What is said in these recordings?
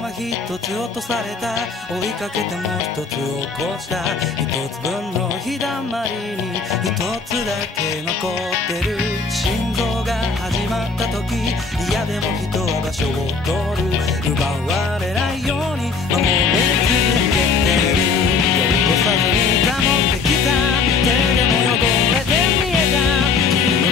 一つ落とされた。追いかけても一つ起こした。一つ分の日だまりに一つだけ残ってる。心臓が始まった時嫌でも人は場所を取る。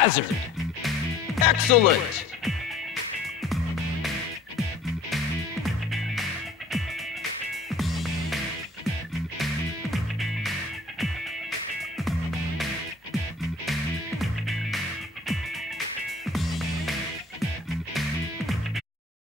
hazard. Excellent.